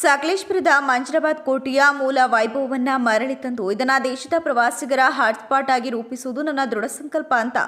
ಸಕಲೇಶ್ಪುರದ ಮಂಜರಾಬಾದ್ ಕೋಟೆಯ ಮೂಲ ವೈಭವವನ್ನ ಮರಳಿ ತಂದು ಇದನ್ನು ದೇಶದ ಪ್ರವಾಸಿಗರ ಹಾಟ್ಸ್ಪಾಟ್ ಆಗಿ ರೂಪಿಸುವುದು ನನ್ನ ದೃಢ ಸಂಕಲ್ಪ ಅಂತ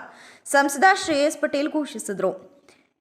ಸಂಸದ ಶ್ರೇಯಸ್ ಪಟೇಲ್ ಘೋಷಿಸಿದರು.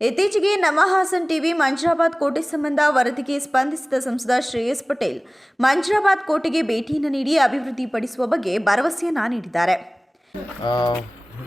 ಇತ್ತೀಚೆಗೆ ನಮ್ಮ ಹಾಸನ್ ಟಿವಿ ಮಂಜರಾಬಾದ್ ಕೋಟೆ ಸಂಬಂಧ ವರದಿಗೆ ಸ್ಪಂದಿಸಿದ ಸಂಸದ ಶ್ರೇಯಸ್ ಪಟೇಲ್, ಮಂಜರಾಬಾದ್ ಕೋಟೆಗೆ ಭೇಟಿಯನ್ನು ನೀಡಿ ಅಭಿವೃದ್ಧಿಪಡಿಸುವ ಬಗ್ಗೆ ಭರವಸೆಯನ್ನ ನೀಡಿದ್ದಾರೆ.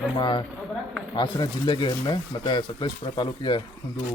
ನಮ್ಮ ಹಾಸನ ಜಿಲ್ಲೆಗೆ ಹೆಮ್ಮೆ ಮತ್ತು ಸಕಲೇಶ್ಪುರ ತಾಲೂಕಿಗೆ ಒಂದು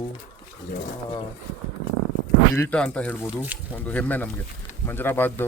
ಕಿರೀಟ ಅಂತ ಹೇಳ್ಬೋದು, ಒಂದು ಹೆಮ್ಮೆ ನಮಗೆ. ಮಂಜರಾಬಾದ್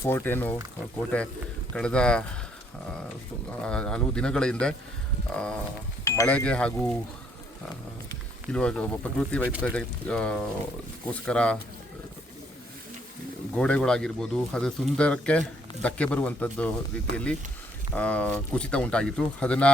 ಫೋರ್ಟ್ ಏನು ಕೋಟೆ, ಕಳೆದ ಹಲವು ದಿನಗಳ ಹಿಂದೆ ಮಳೆಗೆ ಹಾಗೂ ಇರುವ ಪ್ರಕೃತಿ ವೈಪರೀತ್ಯಕ್ಕೋಸ್ಕರ ಗೋಡೆಗಳಾಗಿರ್ಬೋದು, ಅದು ಸುಂದರಕ್ಕೆ ಧಕ್ಕೆ ಬರುವಂಥದ್ದು ರೀತಿಯಲ್ಲಿ ಕುಸಿತ ಉಂಟಾಗಿತ್ತು. ಅದನ್ನು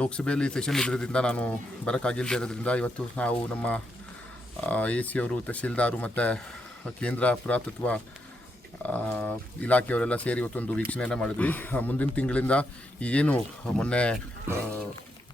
ಲೋಕಸಭೆಯಲ್ಲಿ ಸೆಷನ್ ಇದರಿಂದ ನಾನು ಬರೋಕ್ಕಾಗಿಲ್ಲದೆ ಇರೋದ್ರಿಂದ ಇವತ್ತು ನಾವು ನಮ್ಮ ಎ ಸಿ ಅವರು ತಹಶೀಲ್ದಾರು ಮತ್ತು ಕೇಂದ್ರ ಪುರಾತತ್ವ ಇಲಾಖೆಯವರೆಲ್ಲ ಸೇರಿ ಇವತ್ತೊಂದು ವೀಕ್ಷಣೆಯನ್ನು ಮಾಡಿದ್ವಿ. ಮುಂದಿನ ತಿಂಗಳಿಂದ ಏನು ಮೊನ್ನೆ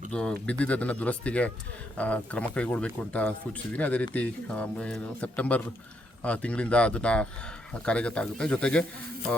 ಬಿದ್ದಿದ್ದ ಇದು ಬಿದ್ದಿದೆ ಅದನ್ನು ದುರಸ್ತಿಗೆ ಕ್ರಮ ಕೈಗೊಳ್ಳಬೇಕು ಅಂತ ಸೂಚಿಸಿದ್ದೀನಿ ಅದೇ ರೀತಿ ಸೆಪ್ಟೆಂಬರ್ ತಿಂಗಳಿಂದ ಅದನ್ನು ಕಾರ್ಯಗತ ಆಗುತ್ತೆ ಜೊತೆಗೆ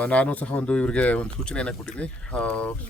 ನಾನು ಸಹ ಒಂದು ಇವರಿಗೆ ಒಂದು ಸೂಚನೆಯನ್ನು ಕೊಟ್ಟಿದ್ದೀನಿ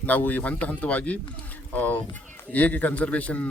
ನಾವು ಈ ಹಂತ ಹಂತವಾಗಿ ಹೇಗೆ ಕನ್ಸರ್ವೇಷನ್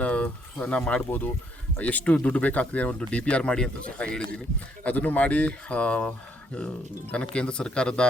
ನಾ ಮಾಡ್ಬೋದು ಎಷ್ಟು ದುಡ್ಡು ಬೇಕಾಗ್ತದೆ ಒಂದು ಡಿ ಪಿ ಆರ್ ಮಾಡಿ ಅಂತ ಸಹ ಹೇಳಿದ್ದೀನಿ. ಅದನ್ನು ಮಾಡಿ ಘನ ಕೇಂದ್ರ ಸರ್ಕಾರದ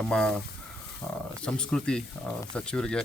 ನಮ್ಮ ಸಂಸ್ಕೃತಿ ಸಚಿವರಿಗೆ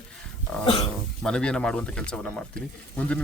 ಮನವಿಯನ್ನು ಮಾಡುವಂಥ ಕೆಲಸವನ್ನು ಮಾಡ್ತೀನಿ. ಮುಂದಿನ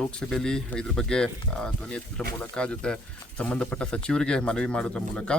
ಲೋಕಸಭೆಯಲ್ಲಿ ಇದ್ರ ಬಗ್ಗೆ ಧ್ವನಿ ಎತ್ತಿದ್ರ ಮೂಲಕ, ಜೊತೆ ಸಂಬಂಧಪಟ್ಟ ಸಚಿವರಿಗೆ ಮನವಿ ಮಾಡೋದ್ರ ಮೂಲಕ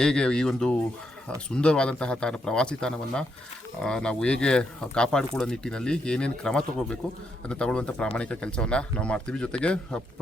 ಹೇಗೆ ಈ ಒಂದು ಸುಂದರವಾದಂತಹ ತಾಣ, ಪ್ರವಾಸಿ ತಾಣವನ್ನು ನಾವು ಹೇಗೆ ಕಾಪಾಡಿಕೊಳ್ಳೋ ನಿಟ್ಟಿನಲ್ಲಿ ಏನೇನು ಕ್ರಮ ತಗೋಬೇಕು ಅದನ್ನು ತಗೊಳ್ಳುವಂಥ ಪ್ರಾಮಾಣಿಕ ಕೆಲಸವನ್ನು ನಾವು ಮಾಡ್ತೀವಿ. ಜೊತೆಗೆ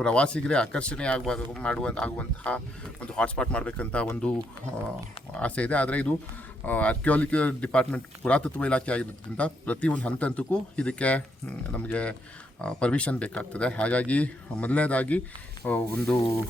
ಪ್ರವಾಸಿಗರೇ ಆಕರ್ಷಣೆ ಆಗುವ, ಮಾಡುವ, ಆಗುವಂತಹ ಒಂದು ಹಾಟ್ಸ್ಪಾಟ್ ಮಾಡಬೇಕಂತ ಒಂದು ಆಸೆ ಇದೆ. ಆದರೆ ಇದು ಆರ್ಕಿಯಾಲಜಿಕಲ್ ಡಿಪಾರ್ಟ್ಮೆಂಟ್ ಪುರಾತತ್ವ ಇಲಾಖೆ ಆಗಿರೋದ್ರಿಂದ ಪ್ರತಿಯೊಂದು ಹಂತ ಹಂತಕ್ಕೂ ಇದಕ್ಕೆ ನಮಗೆ ಪರ್ಮಿಷನ್ ಬೇಕಾಗ್ತದೆ. ಹಾಗಾಗಿ, ಮೊದಲನೇದಾಗಿ ಒಂದು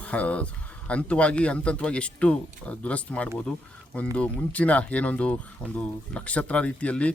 ಹಂತವಾಗಿ ಹಂತ ಹಂತವಾಗಿ ಎಷ್ಟು ದುರಸ್ತಿ ಮಾಡ್ಬೋದು ಒಂದು ಮುಂಚಿನ ಏನೊಂದು, ಒಂದು ನಕ್ಷತ್ರ ರೀತಿಯಲ್ಲಿ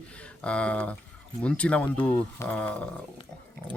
ಮುಂಚಿನ ಒಂದು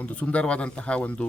ಒಂದು ಸುಂದರವಾದಂತಹ ಒಂದು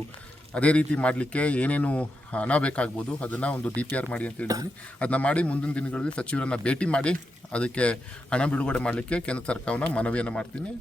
ಅದೇ ರೀತಿ ಮಾಡಲಿಕ್ಕೆ ಏನೇನು ಹಣ ಬೇಕಾಗ್ಬೋದು ಅದನ್ನು ಒಂದು ಡಿ ಪಿ ಆರ್ ಮಾಡಿ ಅಂತ ಹೇಳಿದ್ದೀನಿ ಅದನ್ನ ಮಾಡಿ ಮುಂದಿನ ದಿನಗಳಲ್ಲಿ ಸಚಿವರನ್ನು ಭೇಟಿ ಮಾಡಿ ಅದಕ್ಕೆ ಹಣ ಬಿಡುಗಡೆ ಮಾಡಲಿಕ್ಕೆ ಕೇಂದ್ರ ಸರ್ಕಾರವನ್ನು ಮನವಿಯನ್ನು ಮಾಡ್ತೀನಿ.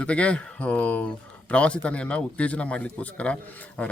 ಜೊತೆಗೆ ಪ್ರವಾಸಿ ತಾಣೆಯನ್ನು ಉತ್ತೇಜನ ಮಾಡಲಿಕ್ಕೋಸ್ಕರ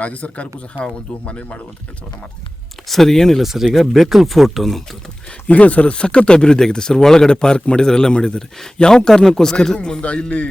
ರಾಜ್ಯ ಸರ್ಕಾರಕ್ಕೂ ಸಹ ಒಂದು ಮನವಿ ಮಾಡುವಂಥ ಕೆಲಸವನ್ನು ಮಾಡ್ತೀನಿ. ಸರ್, ಏನಿಲ್ಲ ಸರ್, ಈಗ ಬೇಕಲ್ ಫೋರ್ಟ್ ಅನ್ನುವಂಥದ್ದು. ಈಗ ಸರ್, ಸಖತ್ ಅಭಿವೃದ್ಧಿ ಆಗಿದೆ ಸರ್, ಒಳಗಡೆ ಪಾರ್ಕ್ ಮಾಡಿದ್ದಾರೆ, ಎಲ್ಲ ಮಾಡಿದ್ದಾರೆ. ಯಾವ ಕಾರಣಕ್ಕೋಸ್ಕರ ಇಲ್ಲಿ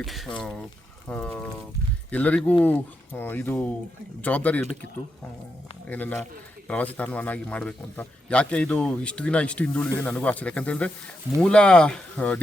ಎಲ್ಲರಿಗೂ ಇದು ಜವಾಬ್ದಾರಿ ಇರಬೇಕಿತ್ತು. ಏನನ್ನ ಪ್ರವಾಸಿ ತಾಣವನ್ನಾಗಿ ಮಾಡಬೇಕು ಅಂತ. ಯಾಕೆ ಇದು ಇಷ್ಟು ದಿನ ಇಷ್ಟು ಹಿಂದುಳಿದಿದೆ ನನಗೂ ಆಶ್ಚರ್ಯ. ಯಾಕಂತ ಹೇಳಿದ್ರೆ ಮೂಲ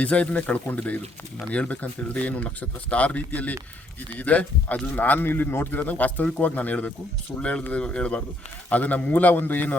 ಡಿಸೈನ್ನೇ ಕಳ್ಕೊಂಡಿದೆ ಇದು. ನಾನು ಹೇಳ್ಬೇಕಂತ ಹೇಳಿದ್ರೆ ಏನು ನಕ್ಷತ್ರ ಸ್ಟಾರ್ ರೀತಿಯಲ್ಲಿ ಇದು ಇದೆ. ಅದು ನಾನು ಇಲ್ಲಿ ನೋಡ್ತಿರೋದು ವಾಸ್ತವಿಕವಾಗಿ ನಾನು ಹೇಳಬೇಕು. ಸುಳ್ಳು ಹೇಳ್ದೆ, ಹೇಳಬಾರ್ದು. ಅದನ್ನು ಮೂಲ ಒಂದು ಏನು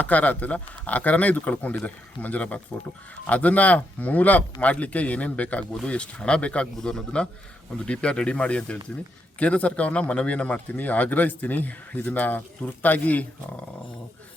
ಆಕಾರ ಅಂತಲ್ಲ, ಆಕಾರನೇ ಇದು ಕಳ್ಕೊಂಡಿದೆ ಮಂಜರಾಬಾದ್ ಫೋಟೋ. ಅದನ್ನು ಮೂಲ ಮಾಡಲಿಕ್ಕೆ ಏನೇನು ಬೇಕಾಗ್ಬೋದು, ಎಷ್ಟು ಹಣ ಬೇಕಾಗ್ಬೋದು ಅನ್ನೋದನ್ನು ಒಂದು ಡಿ ಪಿ ಆರ್ ರೆಡಿ ಮಾಡಿ ಅಂತ ಹೇಳ್ತೀನಿ. ಕೇಂದ್ರ ಸರ್ಕಾರನ ಮನವಿಯನ್ನು ಮಾಡ್ತೀನಿ ಆಗ್ರಹಿಸ್ತೀನಿ. ಇದನ್ನು ತುರ್ತಾಗಿ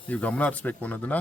ನೀವು ಗಮನ ಹರಿಸ್ಬೇಕು ಅನ್ನೋದನ್ನು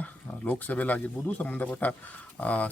ಲೋಕಸಭೆಯಲ್ಲಿ ಆಗಿರ್ಬೋದು ಸಂಬಂಧಪಟ್ಟ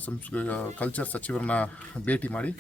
ಸಂಸ್ ಕಲ್ಚರ್ ಸಚಿವರನ್ನ ಭೇಟಿ ಮಾಡಿ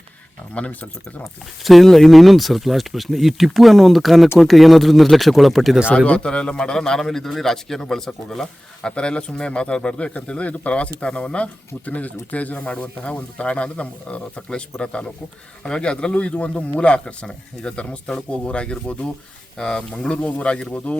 ಮನವಿ ಸಲ್ಲಿಸೋ ಕೆಲಸ ಮಾಡ್ತೀವಿ. ಸರ್ ಇಲ್ಲ ಇನ್ನು ಇನ್ನೊಂದು ಸರ್ ಲಾಸ್ಟ್ ಪ್ರಶ್ನೆ. ಈ ಟಿಪ್ಪು ಅನ್ನೋ ಒಂದು ಕಾರಣಕ್ಕೆ ಏನಾದರೂ ನಿರ್ಲಕ್ಷ್ಯಕ್ಕೆ ಒಳಪಟ್ಟಿದೆ ಸರ್ ಆ ಥರ ಎಲ್ಲ ಮಾಡಲ್ಲ. ನಾನು ಆಮೇಲೆ ಇದರಲ್ಲಿ ರಾಜಕೀಯನೂ ಬಳಸಕ್ಕೆ ಹೋಗಲ್ಲ. ಆ ಥರ ಎಲ್ಲ ಸುಮ್ಮನೆ ಮಾತಾಡಬಾರ್ದು. ಯಾಕಂತ ಹೇಳಿದ್ರೆ ಇದು ಪ್ರವಾಸಿ ತಾಣವನ್ನು ಉತ್ತೇಜ ಉತ್ತೇಜನ ಮಾಡುವಂತಹ ಒಂದು ತಾಣ ಅಂದರೆ ನಮ್ಮ ಸಕಲೇಶ್ಪುರ ತಾಲೂಕು. ಹಾಗಾಗಿ ಅದರಲ್ಲೂ ಇದು ಒಂದು ಮೂಲ ಆಕರ್ಷಣೆ. ಈಗ ಧರ್ಮಸ್ಥಳಕ್ಕೆ ಹೋಗೋರಾಗಿರ್ಬೋದು ಆ, ಮಂಗಳೂರಿಗೆ ಹೋಗೋರಾಗಿರ್ಬೋದು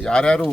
ಯಾರ್ಯಾರು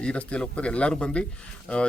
ಈ ರಸ್ತೆಯಲ್ಲಿ ಹೋಗ್ತಾರೆ ಎಲ್ಲರೂ ಬಂದು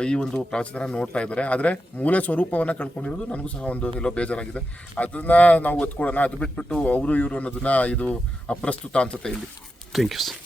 ಈ ಒಂದು ಪ್ರವಾಸಿ ನೋಡ್ತಾ ಇದ್ದಾರೆ. ಆದರೆ ಮೂಲ ಸ್ವರೂಪವನ್ನು ಕಳ್ಕೊಂಡಿರೋದು ನನಗೂ ಸಹ ಒಂದು ಎಲ್ಲೋ ಬೇಜಾರಾಗಿದೆ. ಅದನ್ನ ನಾವು ಒತ್ಕೊಳ್ಳೋಣ. ಅದು ಬಿಟ್ಬಿಟ್ಟು ಅವರು ಇವರು ಅನ್ನೋದನ್ನ ಇದು ಅಪ್ರಸ್ತುತ ಅನ್ಸುತ್ತೆ ಇಲ್ಲಿ. ಥ್ಯಾಂಕ್ ಯು ಸರ್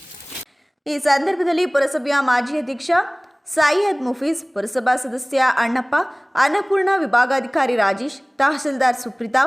ಈ ಸಂದರ್ಭದಲ್ಲಿ ಪುರಸಭೆಯ ಮಾಜಿ ಅಧ್ಯಕ್ಷ ಸೈಯದ್ ಮುಫೀಸ್ ಪುರಸಭಾ ಸದಸ್ಯ ಅಣ್ಣಪ್ಪ ಅನ್ನಪೂರ್ಣ ವಿಭಾಗಾಧಿಕಾರಿ ರಾಜೇಶ್ ತಹಸೀಲ್ದಾರ್ ಸುಪ್ರೀತಾ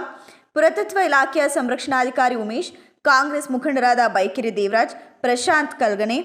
ಪುರತತ್ವ ಇಲಾಖೆಯ ಸಂರಕ್ಷಣಾಧಿಕಾರಿ ಉಮೇಶ್ ಕಾಂಗ್ರೆಸ್ ಮುಖಂಡರಾದ ಬೈಕಿರಿ ದೇವರಾಜ್, ಪ್ರಶಾಂತ್ ಕಲ್ಗನೆ,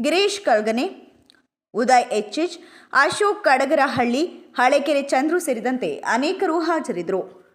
ಗಿರೀಶ್ ಕಲ್ಗನೆ, ಉದಯ್ ಎಚ್ ಅಶೋಕ್ ಕಡಗರಹಳ್ಳಿ, ಹಳೆಕೆರೆ ಚಂದ್ರು ಸೇರಿದಂತೆ ಅನೇಕರು ಹಾಜರಿದ್ದರು.